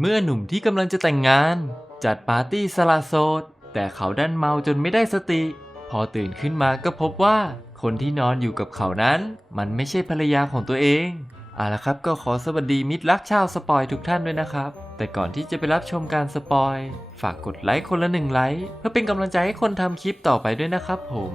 เมื่อหนุ่มที่กำลังจะแต่งงาน จัดปาร์ตี้สละโสดแต่เขาดันเมาจนไม่ได้สติ พอตื่นขึ้นมาก็พบว่าคนที่นอนอยู่กับเขานั้น มันไม่ใช่ภรรยาของตัวเองเอาละครับก็ขอสวัสดีมิตรรักชาวสปอยทุกท่านด้วยนะครับ แต่ก่อนที่จะไปรับชมการสปอย ฝากกดไลค์คนละหนึ่งไลค์เพื่อเป็นกำลังใจให้คนทำคลิปต่อไปด้วยนะครับผม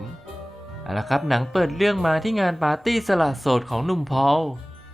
เอาละครับหนังเปิดเรื่องมาที่งานปาร์ตี้สละโสดของหนุ่มพอล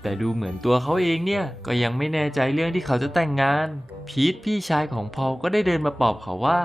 แต่ดูเหมือนตัวเขาเองเนี่ยก็ยังไม่แน่ใจเรื่องที่เขาจะแต่งงาน พีทพี่ชายของพอลก็ได้เดินมาปลอบเขาว่า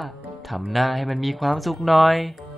ทำหน้าให้มันมีความสุขหน่อย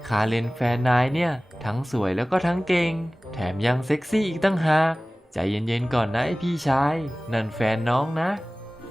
คาเลนแฟนนายเนี่ย ทั้งสวยแล้วก็ทั้งเก่ง แถมยังเซ็กซี่อีกตั้งหาก ใจเย็นๆก่อนนะไอพี่ชาย นั่นแฟนน้องนะ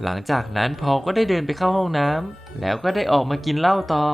หลังจากนั้นพอลก็ได้เดินไปเข้าห้องน้ำแล้วก็ได้ออกมากินเหล้าต่อ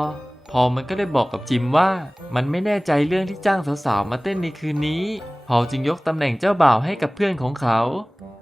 พอลมันก็ได้บอกกับจิมว่า มันไม่แน่ใจเรื่องที่จ้างสาวๆมาเต้นในคืนนี้ พอลจึงยกตำแหน่งเจ้าบ่าวให้กับเพื่อนของเขา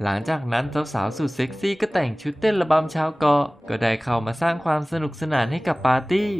หลังจากนั้นสาวๆสุดเซ็กซี่ก็แต่งชุดเต้นระบำชาวเกาะ ก็ได้เข้ามาสร้างความสนุกสนานให้กับปาร์ตี้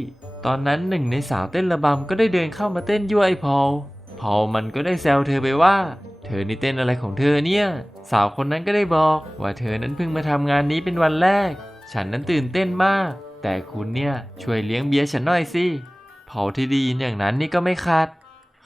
ตอนนั้นหนึ่งในสาวเต้นระบำก็ได้เดินเข้ามาเต้นยั่วไอ้พอล พอลมันก็ได้แซวเธอไปว่า เธอนี่เต้นอะไรของเธอเนี่ย สาวคนนั้นก็ได้บอกว่าเธอนั้นเพิ่งมาทำงานนี้เป็นวันแรก ฉันนั้นตื่นเต้นมาก แต่คุณเนี่ยช่วยเลี้ยงเบียร์ฉันหน่อยสิเผาที่ดีอย่างนั้นนี่ก็ไม่ขาด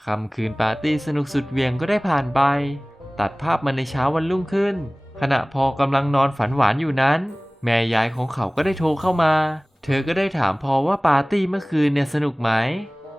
ค่ำคืนปาร์ตี้สนุกสุดเวียงก็ได้ผ่านไป ตัดภาพมาในเช้าวันรุ่งขึ้น ขณะพอกำลังนอนฝันหวานอยู่นั้น แม่ยายของเขาก็ได้โทรเข้ามา เธอก็ได้ถามพอว่าปาร์ตี้เมื่อคืนเนี่ยสนุกไหม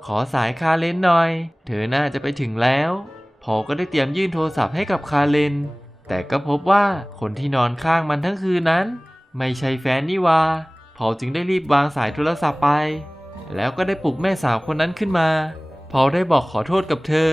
ขอสายคาเลนหน่อย เธอน่าจะไปถึงแล้ว พอก็ได้เตรียมยื่นโทรศัพท์ให้กับคาเลน แต่ก็พบว่าคนที่นอนข้างมันทั้งคืนนั้น ไม่ใช่แฟนนี่วาพอจึงได้รีบวางสายโทรศัพท์ไป แล้วก็ได้ปลุกแม่สาวคนนั้นขึ้นมา พอได้บอกขอโทษกับเธอ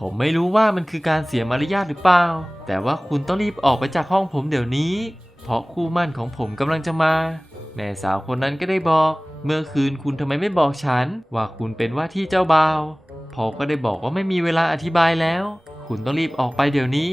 ผมไม่รู้ว่ามันคือการเสียมารยาทหรือเปล่า แต่ว่าคุณต้องรีบออกไปจากห้องผมเดี๋ยวนี้ เพราะคู่มั่นของผมกำลังจะมา แม่สาวคนนั้นก็ได้บอก เมื่อคืนคุณทำไมไม่บอกฉัน ว่าคุณเป็นว่าที่เจ้าบ่าว พอก็ได้บอกว่าไม่มีเวลาอธิบายแล้ว คุณต้องรีบออกไปเดี๋ยวนี้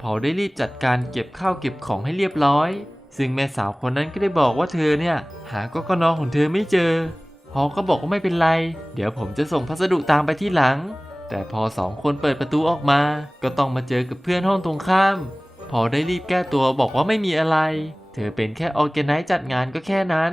พอได้รีบจัดการเก็บข้าวเก็บของให้เรียบร้อย ซึ่งแม่สาวคนนั้นก็ได้บอกว่าเธอเนี่ย หากกนอของเธอไม่เจอ พอก็บอกว่าไม่เป็นไร เดี๋ยวผมจะส่งพัสดุตามไปที่หลัง แต่พอสองคนเปิดประตูออกมา ก็ต้องมาเจอกับเพื่อนห้องตรงข้าม พอได้รีบแก้ตัวบอกว่าไม่มีอะไร เธอเป็นแค่ออแกไนซ์จัดงานก็แค่นั้น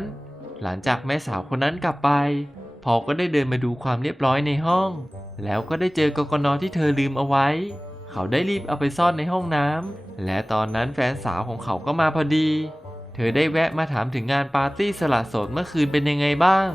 หลังจากแม่สาวคนนั้นกลับไป พอก็ได้เดินมาดูความเรียบร้อยในห้อง แล้วก็ได้เจอกกนที่เธอลืมเอาไว้ เขาได้รีบเอาไปซ่อนในห้องน้ำและตอนนั้นแฟนสาวของเขาก็มาพอดี เธอได้แวะมาถามถึงงานปาร์ตี้สละโสดเมื่อคืนเป็นยังไงบ้าง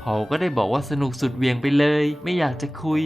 พอลก็ได้บอกว่าสนุกสุดเวียงไปเลย ไม่อยากจะคุย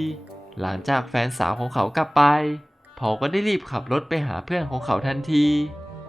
หลังจากแฟนสาวของเขากลับไปพอลก็ได้รีบขับรถไปหาเพื่อนของเขาทันที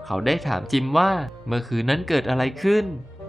เขาได้ถามจิมว่าเมื่อคืนนั้นเกิดอะไรขึ้น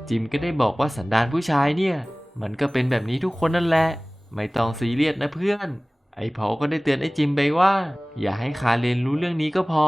จิมก็ได้บอกว่าสันดานผู้ชายเนี่ย มันก็เป็นแบบนี้ทุกคนนั่นแหละ ไม่ต้องซีเรียสนะเพื่อน ไอ้พอก็ได้เตือนไอ้จิมไปว่า อย่าให้คาเลนรู้เรื่องนี้ก็พอ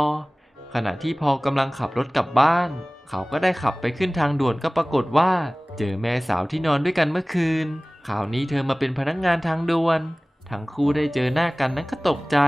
ขณะที่พอกำลังขับรถกลับบ้าน เขาก็ได้ขับไปขึ้นทางด่วนก็ปรากฏว่า เจอแม่สาวที่นอนด้วยกันเมื่อคืน ข่าวนี้เธอมาเป็นพนักงานทางด่วน ทั้งคู่ได้เจอหน้ากันนั้นก็ตกใจ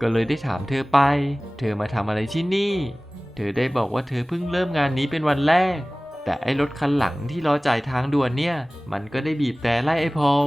ก็เลยได้ถามเธอไป เธอมาทำอะไรที่นี่ เธอได้บอกว่าเธอเพิ่งเริ่มงานนี้เป็นวันแรก แต่ไอ้รถคันหลังที่รอจ่ายทางด่วนเนี่ย มันก็ได้บีบแต่ไล่ไอ้พอล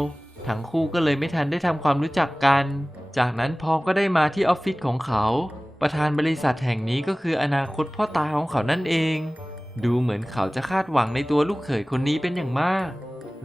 ทั้งคู่ก็เลยไม่ทันได้ทำความรู้จักกัน จากนั้นพอลก็ได้มาที่ออฟฟิศของเขา ประธานบริษัทแห่งนี้ก็คืออนาคตพ่อตาของเขานั่นเอง ดูเหมือนเขาจะคาดหวังในตัวลูกเขยคนนี้เป็นอย่างมาก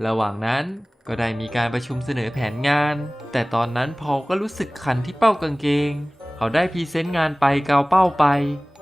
ระหว่างนั้นก็ได้มีการประชุมเสนอแผนงาน แต่ตอนนั้นพอก็รู้สึกคันที่เป้ากางเกง เขาได้พรีเซนต์งานไปเกาเป้าไป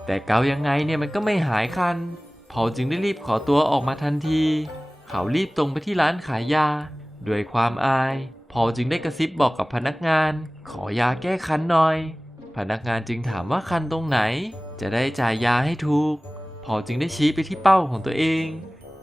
แต่เกายังไงเนี่ยมันก็ไม่หายคันพอจึงได้รีบขอตัวออกมาทันที เขารีบตรงไปที่ร้านขายยา ด้วยความอาย พอจึงได้กระซิบบอกกับพนักงาน ขอยาแก้คันหน่อย พนักงานจึงถามว่าคันตรงไหน จะได้จ่ายยาให้ถูก พอจึงได้ชี้ไปที่เป้าของตัวเอง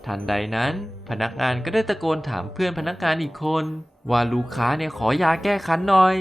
ทันใดนั้น พนักงานก็ได้ตะโกนถามเพื่อนพนักงานอีกคน ว่าลูกค้าเนี่ยขอยาแก้คันหน่อย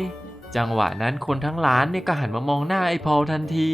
จังหวะนั้นคนทั้งร้านเนี่ยก็หันมามองหน้าไอ้พอลทันที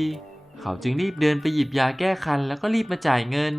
เขาจึงรีบเดินไปหยิบยาแก้คันแล้วก็รีบมาจ่ายเงิน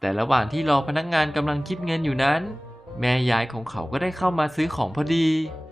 แต่ระหว่างที่รอพนักงานกำลังคิดเงินอยู่นั้น แม่ยายของเขาก็ได้เข้ามาซื้อของพอดี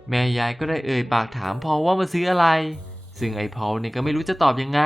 แม่ยายก็ได้เอ่ยปากถามพอลว่ามาซื้ออะไร ซึ่งไอ้พอลเนี่ยก็ไม่รู้จะตอบยังไง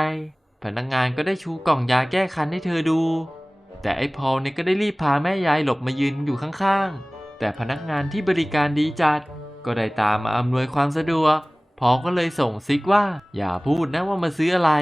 พนักงานก็ได้ชูกล่องยาแก้คันให้เธอดู แต่ไอ้พอลเนี่ยก็ได้รีบพาแม่ยายหลบมายืนอยู่ข้างๆ แต่พนักงานที่บริการดีจัด ก็ได้ตามมาอำนวยความสะดวก พอก็เลยส่งซิกว่า อย่าพูดนะว่ามาซื้ออะไร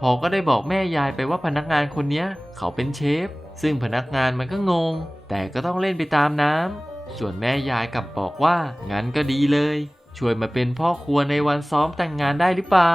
พอก็ได้บอกแม่ยายไปว่าพนักงานคนนี้เขาเป็นเชฟ ซึ่งพนักงานมันก็งง แต่ก็ต้องเล่นไปตามน้ำ ส่วนแม่ยายกลับบอกว่างั้นก็ดีเลย ช่วยมาเป็นพ่อครัวในวันซ้อมแต่งงานได้หรือเปล่า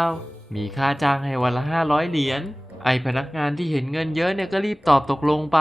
มีค่าจ้างให้วันละ 500 เหรียญ ไอพนักงานที่เห็นเงินเยอะเนี่ยก็รีบตอบตกลงไป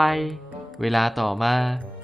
เวลาต่อมา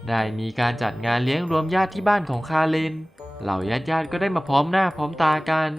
ได้มีการจัดงานเลี้ยงรวมญาติที่บ้านของคาเลน เหล่าญาติญาติก็ได้มาพร้อมหน้าพร้อมตากัน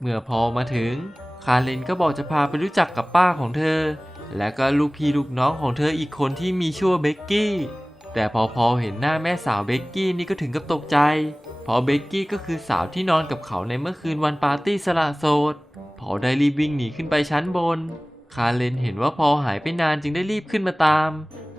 เมื่อพอมาถึง คาเลนก็บอกจะพาไปรู้จักกับป้าของเธอ และก็ลูกพี่ลูกน้องของเธออีกคนที่มีชื่อเบกกี้ แต่พอพอเห็นหน้าแม่สาวเบกกี้นี่ก็ถึงกับตกใจ เพราะเบกกี้ก็คือสาวที่นอนกับเขาในเมื่อคืนวันปาร์ตี้สละโสด พอได้รีบวิ่งหนีขึ้นไปชั้นบน คาเลนเห็นว่าพอหายไปนานจึงได้รีบขึ้นมาตาม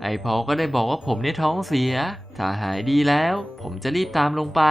ไอพอก็ได้บอกว่าผมเนี่ยท้องเสีย ถ้าหายดีแล้ว ผมจะรีบตามลงไป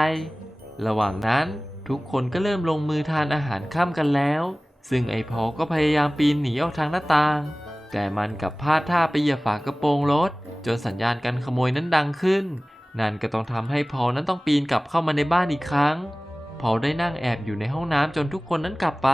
ระหว่างนั้นทุกคนก็เริ่มลงมือทานอาหารค่ำกันแล้ว ซึ่งไอพอก็พยายามปีนหนีออกทางหน้าต่าง แต่มันกับพลาดท่าไปเหยียบฝากระโปรงรถ จนสัญญาณการขโมยนั้นดังขึ้น นั่นก็ต้องทำให้พอนั้นต้องปีนกลับเข้ามาในบ้านอีกครั้ง พอได้นั่งแอบอยู่ในห้องน้ำจนทุกคนนั้นกลับไป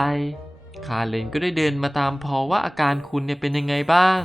คาเลนก็ได้เดินมาตามพอว่าอาการคุณเนี่ยเป็นยังไงบ้าง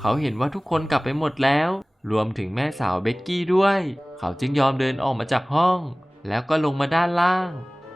เขาเห็นว่าทุกคนกลับไปหมดแล้ว รวมถึงแม่สาวเบกกี้ด้วย เขาจึงยอมเดินออกมาจากห้อง แล้วก็ลงมาด้านล่าง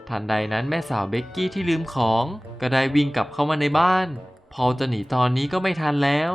ทันใดนั้นแม่สาวเบกกี้ที่ลืมของ ก็ได้วิ่งกลับเข้ามาในบ้าน พอจะหนีตอนนี้ก็ไม่ทันแล้ว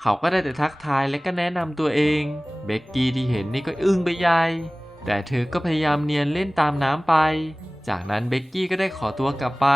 เขาก็ได้แต่ทักทายและก็แนะนำตัวเอง เบกกี้ที่เห็นนี่ก็อึ้งไปใหญ่ แต่เธอก็พยายามเนียนเล่นตามน้ำไป จากนั้นเบกกี้ก็ได้ขอตัวกลับไป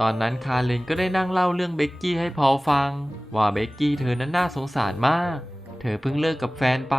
ตอนนั้นคาเลนก็ได้นั่งเล่าเรื่องเบกกี้ให้พอลฟัง ว่าเบกกี้เธอนั้นน่าสงสารมาก เธอเพิ่งเลิกกับแฟนไป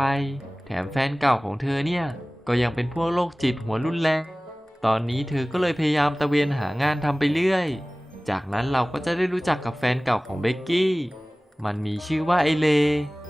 แถมแฟนเก่าของเธอเนี่ย ก็ยังเป็นพวกโรคจิตหัวรุนแรง ตอนนี้เธอก็เลยพยายามตะเวนหางานทำไปเรื่อย จากนั้นเราก็จะได้รู้จักกับแฟนเก่าของเบกกี้ มันมีชื่อว่าไอเล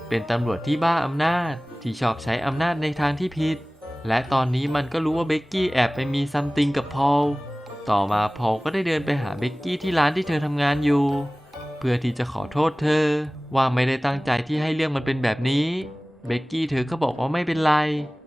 เป็นตำรวจที่บ้าอำนาจที่ชอบใช้อำนาจในทางที่ผิด และตอนนี้มันก็รู้ว่าเบกกี้แอบไปมีซัมติงกับพอล ต่อมาพอลก็ได้เดินไปหาเบกกี้ที่ร้านที่เธอทำงานอยู่ เพื่อที่จะขอโทษเธอ ว่าไม่ได้ตั้งใจที่ให้เรื่องมันเป็นแบบนี้ เบกกี้เธอก็บอกว่าไม่เป็นไร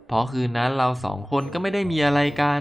เพราะคืนนั้นเราสองคนก็ไม่ได้มีอะไรกัน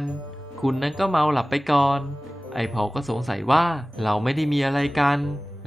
คุณนั้นก็เมาหลับไปก่อน ไอพอลก็สงสัยว่าเราไม่ได้มีอะไรกัน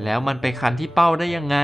แล้วมันไปคันที่เป้าได้ยังไง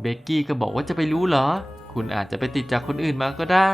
เบกกี้ก็บอกว่าจะไปรู้เหรอ คุณอาจจะไปติดจากคนอื่นมาก็ได้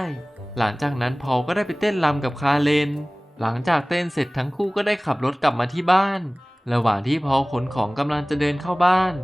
หลังจากนั้นพอลก็ได้ไปเต้นรำกับคาเลน หลังจากเต้นเสร็จทั้งคู่ก็ได้ขับรถกลับมาที่บ้าน ระหว่างที่พอลขนของกำลังจะเดินเข้าบ้าน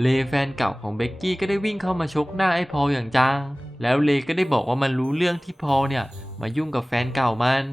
เลแฟนเก่าของเบกกี้ก็ได้วิ่งเข้ามาชกหน้าไอ้พอลอย่างจัง แล้วเลก็ได้บอกว่ามันรู้เรื่องที่พอลเนี่ยมายุ่งกับแฟนเก่ามัน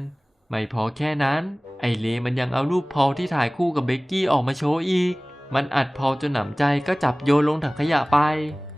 ไม่พอแค่นั้น ไอเลมันยังเอารูปพอลที่ถ่ายคู่กับเบกกี้ออกมาโชว์อีก มันอัดพอลจนหนำใจก็จับโยนลงถังขยะไป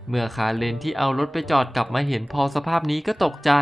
เมื่อคาเลนที่เอารถไปจอดกลับมาเห็นพอลสภาพนี้ก็ตกใจ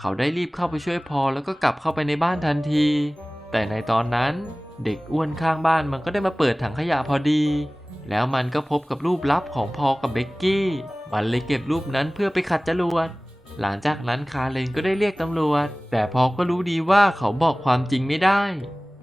เขาได้รีบเข้าไปช่วยพอแล้วก็กลับเข้าไปในบ้านทันที แต่ในตอนนั้นเด็กอ้วนข้างบ้านมันก็ได้มาเปิดถังขยะพอดี แล้วมันก็พบกับรูปลับของพอกับเบกกี้ มันเลยเก็บรูปนั้นเพื่อไปขัดจรวด หลังจากนั้นคาเลนก็ได้เรียกตำรวจ แต่พอก็รู้ดีว่าเขาบอกความจริงไม่ได้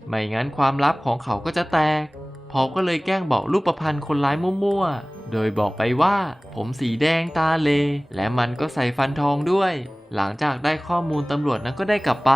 ไม่งั้นความลับของเขาก็จะแตก พอก็เลยแกล้งบอกรูปประพันธ์คนร้ายมั่วๆ โดยบอกไปว่า ผมสีแดงตาเล และมันก็ใส่ฟันทองด้วย หลังจากได้ข้อมูลตำรวจนั้นก็ได้กลับไป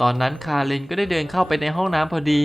ตอนนั้นคาเลนก็ได้เดินเข้าไปในห้องน้ำพอดี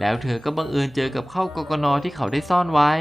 แล้วเธอก็บังเอิญเจอกับเข้ากกนที่เขาได้ซ่อนไว้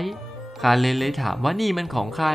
คาเลนเลยถามว่านี่มันของใคร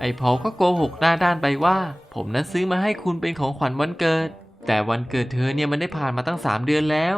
ไอ้พอก็โกหกหน้าด้านไปว่า ผมนั้นซื้อมาให้คุณเป็นของขวัญวันเกิด แต่วันเกิดเธอเนี่ยมันได้ผ่านมาตั้ง 3 เดือนแล้ว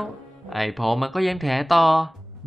ไอ้พอมันก็ยังแถต่อ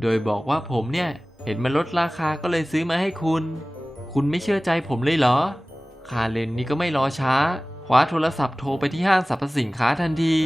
โดยบอกว่าผมเนี่ยเห็นมันลดราคาก็เลยซื้อมาให้คุณ คุณไม่เชื่อใจผมเลยเหรอ คาเลนนี่ก็ไม่รอช้า คว้าโทรศัพท์โทรไปที่ห้างสรรพสินค้าทันที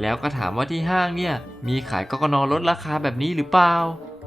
แล้วก็ถามว่าที่ห้างเนี่ย มีขายกกนลดราคาแบบนี้หรือเปล่า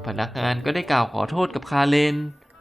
พนักงานก็ได้กล่าวขอโทษกับคาเลน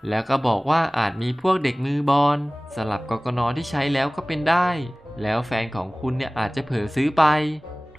แล้วก็บอกว่าอาจมีพวกเด็กมือบอลสลับกกนที่ใช้แล้วก็เป็นได้ แล้วแฟนของคุณเนี่ยอาจจะเผลอซื้อไป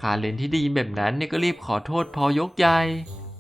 คาเลนที่ได้ยินแบบนั้นเนี่ยก็รีบขอโทษพอยกใหญ่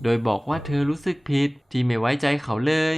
โดยบอกว่าเธอรู้สึกผิดที่ไม่ไว้ใจเขาเลย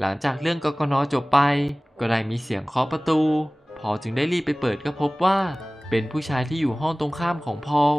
หลังจากเรื่องกกนจบไป ก็ได้มีเสียงเคาะประตู พอจึงได้รีบไปเปิดก็พบว่า เป็นผู้ชายที่อยู่ห้องตรงข้ามของพอล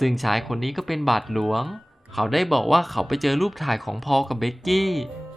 ซึ่งชายคนนี้ก็เป็นบาทหลวง เขาได้บอกว่าเขาไปเจอรูปถ่ายของพอลกับเบกกี้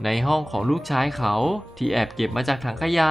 ในห้องของลูกชายเขาที่แอบเก็บมาจากถังขยะ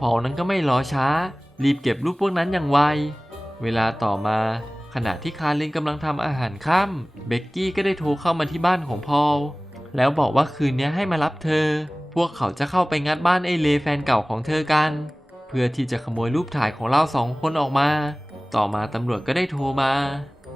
พอลนั้นก็ไม่รอช้า รีบเก็บรูปพวกนั้นอย่างไว เวลาต่อมา ขณะที่คาร์ลินกำลังทำอาหารค่ำเบกกี้ก็ได้โทรเข้ามาที่บ้านของพอลแล้วบอกว่าคืนนี้ให้มารับเธอ พวกเขาจะเข้าไปงัดบ้านไอเลแฟนเก่าของเธอกัน เพื่อที่จะขโมยรูปถ่ายของเราสองคนออกมา ต่อมาตำรวจก็ได้โทรมา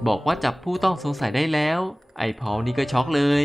บอกว่าจับผู้ต้องสงสัยได้แล้ว ไอ้พอลนี่ก็ช็อกเลย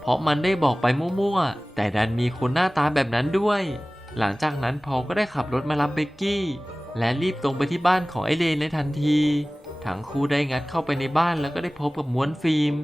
เพราะมันได้บอกไปมั่วๆ แต่ดันมีคนหน้าตาแบบนั้นด้วย หลังจากนั้นพอลก็ได้ขับรถมารับเบกกี้ และรีบตรงไปที่บ้านของไอเลนในทันที ทั้งคู่ได้งัดเข้าไปในบ้านแล้วก็ได้พบกับม้วนฟิล์ม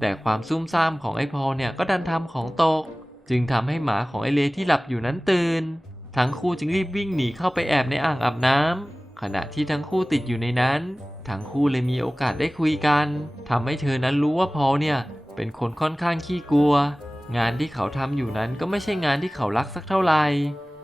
แต่ความซุ่มซ่ามของไอพอลเนี่ยก็ดันทำของตก จึงทำให้หมาของไอเลที่หลับอยู่นั้นตื่น ทั้งคู่จึงรีบวิ่งหนีเข้าไปแอบในอ่างอาบน้ำขณะที่ทั้งคู่ติดอยู่ในนั้น ทั้งคู่เลยมีโอกาสได้คุยกันทำให้เธอนั้นรู้ว่าพอเนี่ย เป็นคนค่อนข้างขี้กลัว งานที่เขาทำอยู่นั้นก็ไม่ใช่งานที่เขารักสักเท่าไหร่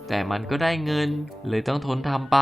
แต่มันก็ได้เงิน เลยต้องทนทำไป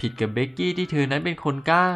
ผิดกับเบกกี้ที่เธอนั้นเป็นคนกล้า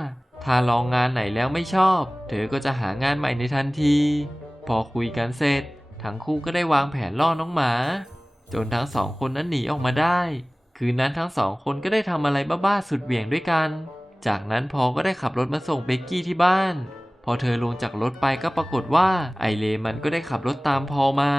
ถ้าลองงานไหนแล้วไม่ชอบ เธอก็จะหางานใหม่ในทันที พอคุยกันเสร็จ ทั้งคู่ก็ได้วางแผนล่อน้องหมา จนทั้งสองคนนั้นหนีออกมาได้ คืนนั้นทั้งสองคนก็ได้ทำอะไรบ้าๆสุดเหวี่ยงด้วยกัน จากนั้นพอก็ได้ขับรถมาส่งเบกกี้ที่บ้าน พอเธอลงจากรถไปก็ปรากฏว่าไอเลมันก็ได้ขับรถตามพอมา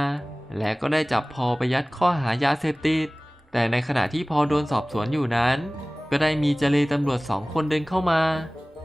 และก็ได้จับพอไปยัดข้อหายาเสพติด แต่ในขณะที่พอโดนสอบสวนอยู่นั้น ก็ได้มีเจเลตำรวจสองคนเดินเข้ามา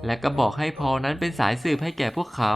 และก็บอกให้พอนั้นเป็นสายสืบให้แก่พวกเขา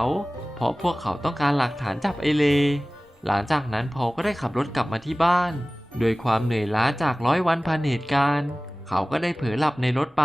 เพราะพวกเขาต้องการหลักฐานจับไอเล หลังจากนั้นพอก็ได้ขับรถกลับมาที่บ้าน โดยความเหนื่อยล้าจากร้อยวันพันเหตุการณ์ เขาก็ได้เผลอหลับในรถไป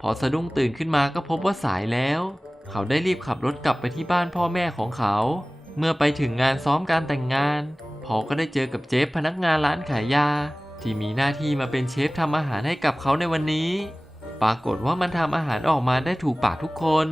พอสะดุ้งตื่นขึ้นมาก็พบว่าสายแล้ว เขาได้รีบขับรถกลับไปที่บ้านพ่อแม่ของเขา เมื่อไปถึงงานซ้อมการแต่งงาน พอก็ได้เจอกับเจฟพนักงานร้านขายยา ที่มีหน้าที่มาเป็นเชฟทำอาหารให้กับเขาในวันนี้ ปรากฏว่ามันทำอาหารออกมาได้ถูกปากทุกคน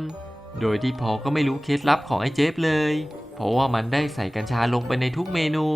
โดยที่พอก็ไม่รู้เคล็ดลับของไอ้เจฟเลย เพราะว่ามันได้ใส่กัญชาลงไปในทุกเมนู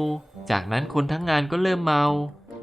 จากนั้นคนทั้งงานก็เริ่มเมา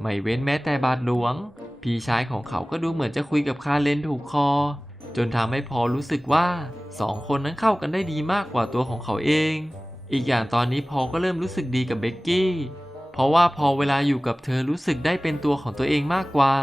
ไม่เว้นแม้แต่บาทหลวง พี่ชายของเขาก็ดูเหมือนจะคุยกับคาเลนถูกคอ จนทำให้พอรู้สึกว่าสองคนนั้นเข้ากันได้ดีมากกว่าตัวของเขาเอง อีกอย่างตอนนี้พอก็เริ่มรู้สึกดีกับเบกกี้เพราะว่าพอเวลาอยู่กับเธอรู้สึกได้เป็นตัวของตัวเองมากกว่า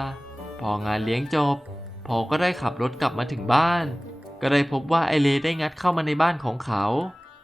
พองานเลี้ยงจบ พอก็ได้ขับรถกลับมาถึงบ้าน ก็ได้พบว่าไอเลได้งัดเข้ามาในบ้านของเขา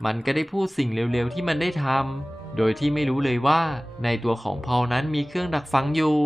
มันก็ได้พูดสิ่งเร็วๆที่มันได้ทำโดยที่ไม่รู้เลยว่าในตัวของพอลนั้นมีเครื่องดักฟังอยู่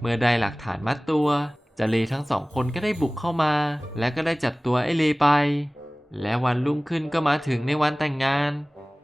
เมื่อได้หลักฐานมัดตัวเจเลทั้งสองคนก็ได้บุกเข้ามา และก็ได้จับตัวไอเลไป และวันรุ่งขึ้นก็มาถึงในวันแต่งงาน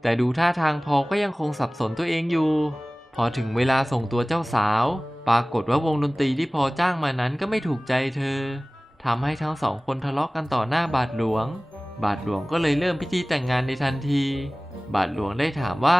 แต่ดูท่าทางพอก็ยังคงสับสนตัวเองอยู่ พอถึงเวลาส่งตัวเจ้าสาว ปรากฏว่าวงดนตรีที่พอจ้างมานั้นก็ไม่ถูกใจเธอทำให้ทั้งสองคนทะเลาะกันต่อหน้าบาทหลวง บาทหลวงก็เลยเริ่มพิธีแต่งงานในทันที บาทหลวงได้ถามว่า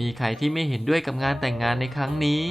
มีใครที่ไม่เห็นด้วยกับงานแต่งงานในครั้งนี้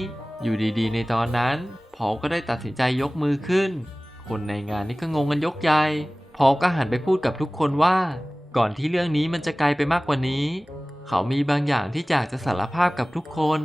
อยู่ดีๆ ในตอนนั้นพอก็ได้ตัดสินใจยกมือขึ้น คนในงานนี่ก็งงกันยกใหญ่พอก็หันไปพูดกับทุกคนว่า ก่อนที่เรื่องนี้มันจะไกลไปมากกว่านี้ เขามีบางอย่างที่อยากจะสารภาพกับทุกคน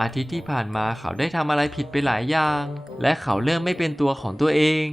อาทิตย์ที่ผ่านมาเขาได้ทำอะไรผิดไปหลายอย่าง และเขาเริ่มไม่เป็นตัวของตัวเอง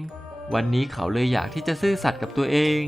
วันนี้เขาเลยอยากที่จะซื่อสัตย์กับตัวเอง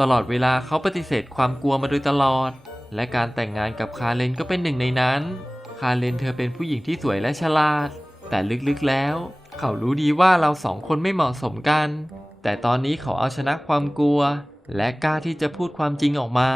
ตลอดเวลาเขาปฏิเสธความกลัวมาโดยตลอด และการแต่งงานกับคาเลนก็เป็นหนึ่งในนั้น คาเลนเธอเป็นผู้หญิงที่สวยและฉลาด แต่ลึกๆแล้ว เขารู้ดีว่าเราสองคนไม่เหมาะสมกัน แต่ตอนนี้เขาเอาชนะความกลัว และกล้าที่จะพูดความจริงออกมา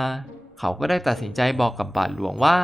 เขาก็ได้ตัดสินใจบอกกับบาทหลวงว่า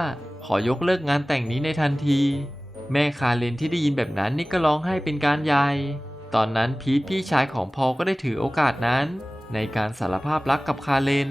ขอยกเลิกงานแต่งนี้ในทันที แม่คาเลนที่ได้ยินแบบนั้นนี่ก็ร้องไห้เป็นการใหญ่ ตอนนั้นพีทพี่ชายของพอก็ได้ถือโอกาสนั้น ในการสารภาพรักกับคาเลน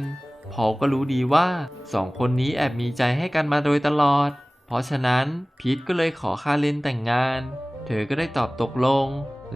พอก็รู้ดีว่าสองคนนี้แอบมีใจให้กันมาโดยตลอด เพราะฉะนั้นพีทก็เลยขอคาเลนแต่งงาน เธอก็ได้ตอบตกลง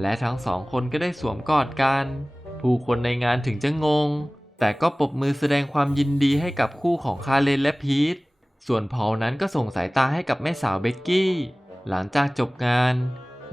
และทั้งสองคนก็ได้สวมกอดกัน ผู้คนในงานถึงจะงง แต่ก็ปรบมือแสดงความยินดีให้กับคู่ของคาเลนและพีทส่วนพอลนั้นก็ส่งสายตาให้กับแม่สาวเบกกี้ หลังจากจบงาน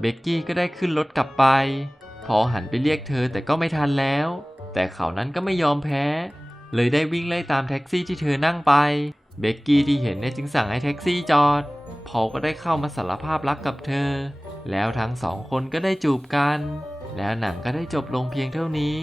เบกกี้ก็ได้ขึ้นรถกลับไป พอหันไปเรียกเธอแต่ก็ไม่ทันแล้ว แต่เขานั้นก็ไม่ยอมแพ้ เลยได้วิ่งไล่ตามแท็กซี่ที่เธอนั่งไปเบกกี้ที่เห็นเนี่ยจึงสั่งให้แท็กซี่จอด พอก็ได้เข้ามาสารภาพรักกับเธอ แล้วทั้งสองคนก็ได้จูบกัน แล้วหนังก็ได้จบลงเพียงเท่านี้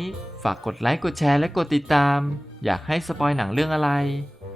ฝากกดไลค์ กดแชร์ และกดติดตาม อยากให้สปอยหนังเรื่องอะไร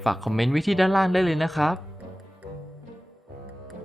ฝากคอมเมนต์ไว้ที่ด้านล่างได้เลยนะครับ